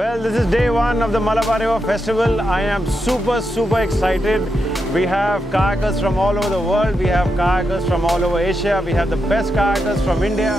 Well, this is day one of the Malabar River Festival. I am super, super excited. We have kayakers from all over the world. We have kayakers from all over Asia. We have the best kayakers from India.